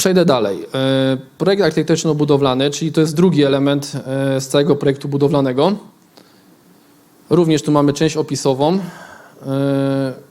Przejdę dalej. E, Projekt architektoniczno-budowlany, czyli to jest drugi element e, z całego projektu budowlanego. Również tu mamy część opisową. E,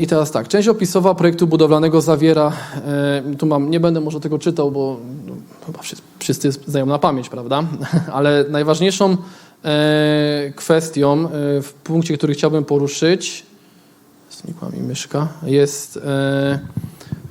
I teraz tak, część opisowa projektu budowlanego zawiera, tu mam, nie będę może tego czytał, bo no, chyba wszyscy, znają na pamięć, prawda? Ale najważniejszą kwestią e, w punkcie, który chciałbym poruszyć, znikła mi myszka, jest e,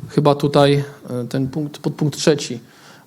chyba tutaj e, ten punkt, podpunkt trzeci,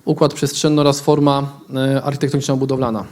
układ przestrzenny oraz forma e, architektoniczno-budowlana.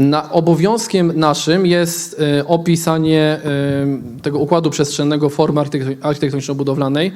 Na, obowiązkiem naszym jest e, opisanie e, tego układu przestrzennego formy architek- architektoniczno-budowlanej,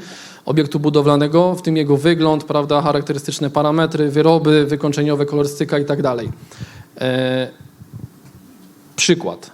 obiektu budowlanego, w tym jego wygląd, prawda, charakterystyczne parametry, wyroby wykończeniowe, kolorystyka i tak dalej. E, Przykład.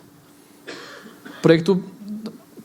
Projektu,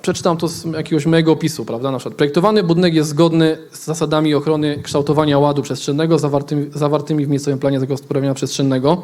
przeczytam to z jakiegoś mojego opisu, prawda, na przykład. Projektowany budynek jest zgodny z zasadami ochrony kształtowania ładu przestrzennego zawartymi, zawartymi w miejscowym planie zagospodarowania przestrzennego.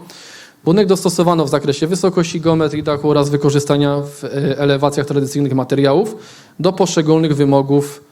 Budynek dostosowano w zakresie wysokości, geometrii dachu oraz wykorzystania w e, elewacjach tradycyjnych materiałów do poszczególnych wymogów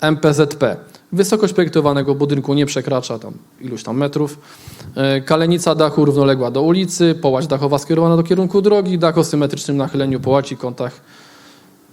MPZP. Wysokość projektowanego budynku nie przekracza tam iluś tam metrów. E, Kalenica dachu równoległa do ulicy, połać dachowa skierowana do kierunku drogi, dach o symetrycznym nachyleniu połaci, kątach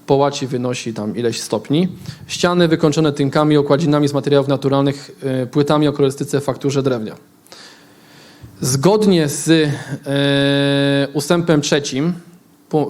połaci wynosi tam ileś stopni. Ściany wykończone tynkami, okładzinami z materiałów naturalnych, e, płytami o kolorystyce fakturze drewnia. Zgodnie z e, ustępem trzecim,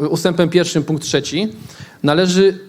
ustępem pierwszym, punkt trzeci, należy,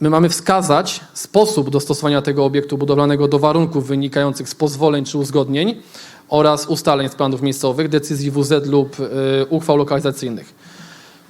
my mamy wskazać sposób dostosowania tego obiektu budowlanego do warunków wynikających z pozwoleń czy uzgodnień oraz ustaleń z planów miejscowych, decyzji WZ lub e, uchwał lokalizacyjnych.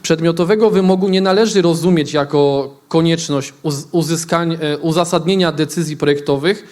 Przedmiotowego wymogu nie należy rozumieć jako konieczność uz- uzyskań, e, uzasadnienia decyzji projektowych,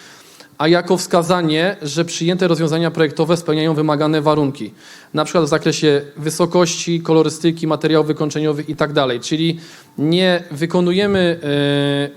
a jako wskazanie, że przyjęte rozwiązania projektowe spełniają wymagane warunki, na przykład w zakresie wysokości, kolorystyki, materiałów wykończeniowych i tak. Czyli nie wykonujemy e,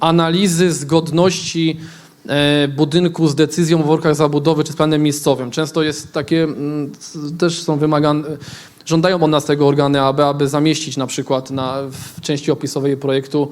analizy zgodności e, budynku z decyzją o warunkach zabudowy czy z planem miejscowym. Często jest takie, mm, s- też są wymagane, żądają od nas tego organy AB, aby zamieścić na przykład na, w części opisowej projektu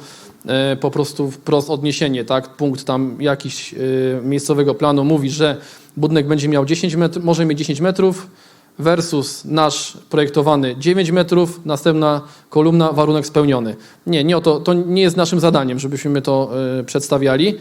po prostu wprost odniesienie, tak? Punkt tam jakiś e, miejscowego planu mówi, że budynek będzie miał 10 metrów, może mieć 10 metrów versus nasz projektowany 9 metrów, następna kolumna, warunek spełniony. Nie, nie to, to nie jest naszym zadaniem, żebyśmy my to e, przedstawiali.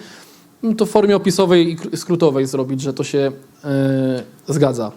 No To w formie opisowej i kr- skrótowej zrobić, że to się e, zgadza.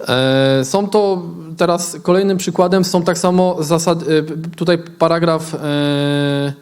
E, Są to teraz kolejnym przykładem są tak samo zasad, e, tutaj paragraf e,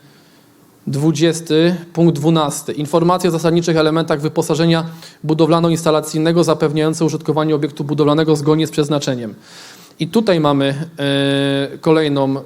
20, punkt 12. Informacje o zasadniczych elementach wyposażenia budowlano-instalacyjnego zapewniające użytkowanie obiektu budowlanego zgodnie z przeznaczeniem. I tutaj mamy e, kolejną e,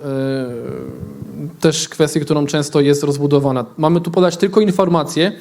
też kwestię, którą często jest rozbudowana. Mamy tu podać tylko informacje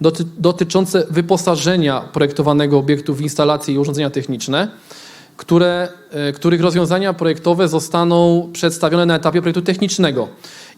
doty, dotyczące wyposażenia projektowanego obiektu w instalacje i urządzenia techniczne, które, e, których rozwiązania projektowe zostaną przedstawione na etapie projektu technicznego.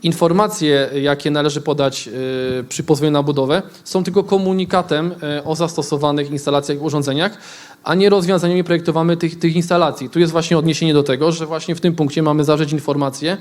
Informacje, jakie należy podać e, przy pozwoleniu na budowę, są tylko komunikatem e, o zastosowanych instalacjach i urządzeniach, a nie rozwiązaniami projektowymi tych, tych instalacji. Tu jest właśnie odniesienie do tego, że właśnie w tym punkcie mamy zawrzeć informację,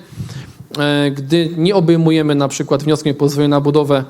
e, gdy nie obejmujemy na przykład wnioskiem o pozwolenie na budowę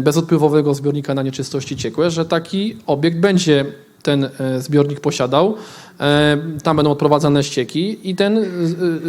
bezodpływowego zbiornika na nieczystości ciekłe, że taki obiekt będzie ten e, zbiornik posiadał. E, Tam będą odprowadzane ścieki i ten e,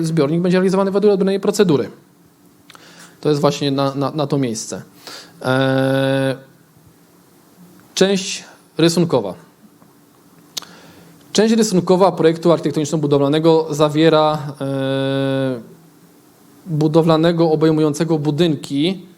zbiornik będzie realizowany według odrębnej procedury. To jest właśnie na, na, na to miejsce. E, Część rysunkowa. Część rysunkowa projektu architektoniczno-budowlanego zawiera e, budowlanego obejmującego budynki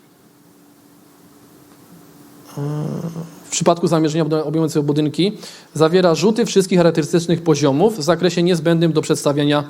w przypadku zamierzenia obejmującego budynki zawiera rzuty wszystkich charakterystycznych poziomów w zakresie niezbędnym do przedstawienia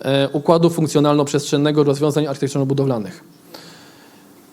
e, układu funkcjonalno-przestrzennego rozwiązań architektoniczno-budowlanych.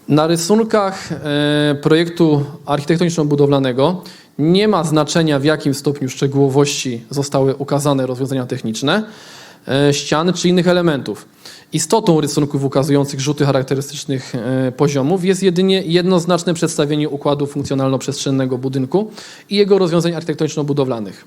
Na rysunkach e, projektu architektoniczno-budowlanego nie ma znaczenia, w jakim stopniu szczegółowości zostały ukazane rozwiązania techniczne. E, ścian czy innych elementów. Istotą rysunków ukazujących rzuty charakterystycznych e, poziomów jest jedynie jednoznaczne przedstawienie układu funkcjonalno-przestrzennego budynku i jego rozwiązań architektoniczno-budowlanych.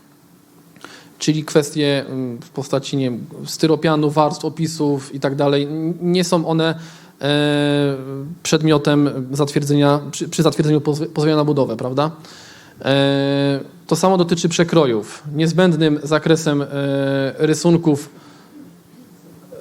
Czyli kwestie mm, w postaci nie wiem, styropianu, warstw, opisów i tak nie są one e, przedmiotem zatwierdzenia, przy, przy zatwierdzeniu pozw- pozwolenia na budowę, prawda? To samo dotyczy przekrojów. Niezbędnym zakresem rysunków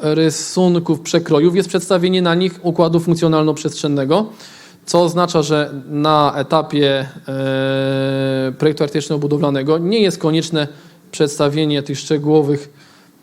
rysunków przekrojów jest przedstawienie na nich układu funkcjonalno-przestrzennego, co oznacza, że na etapie e, projektu architektoniczno-budowlanego nie jest konieczne przedstawienie tych szczegółowych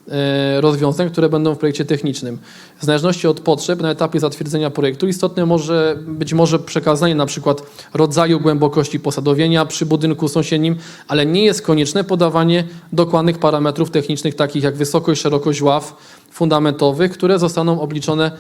e, rozwiązań, które będą w projekcie technicznym. W zależności od potrzeb na etapie zatwierdzenia projektu istotne może być może przekazanie na przykład rodzaju głębokości posadowienia przy budynku sąsiednim, ale nie jest konieczne podawanie dokładnych parametrów technicznych takich jak wysokość, szerokość ław fundamentowych, które zostaną obliczone,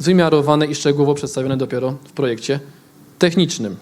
wymiarowane i szczegółowo przedstawione dopiero w projekcie technicznym.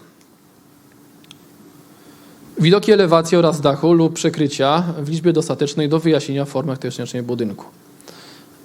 Widoki elewacji oraz dachu lub przekrycia w liczbie dostatecznej do wyjaśnienia formy architektonicznej budynku.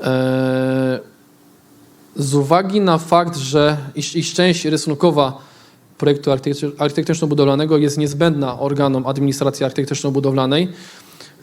Eee, Z uwagi na fakt, że iż, część rysunkowa projektu architektoniczno-budowlanego jest niezbędna organom administracji architektoniczno-budowlanej,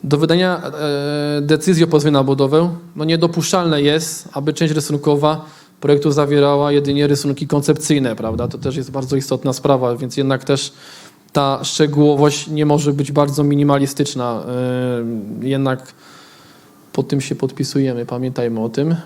do wydania e, decyzji o pozwie na budowę no niedopuszczalne jest, aby część rysunkowa projektu zawierała jedynie rysunki koncepcyjne, prawda? To też jest bardzo istotna sprawa, więc jednak też ta szczegółowość nie może być bardzo minimalistyczna. E, jednak pod tym się podpisujemy, pamiętajmy o tym.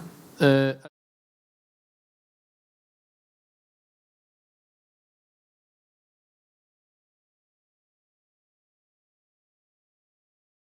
E,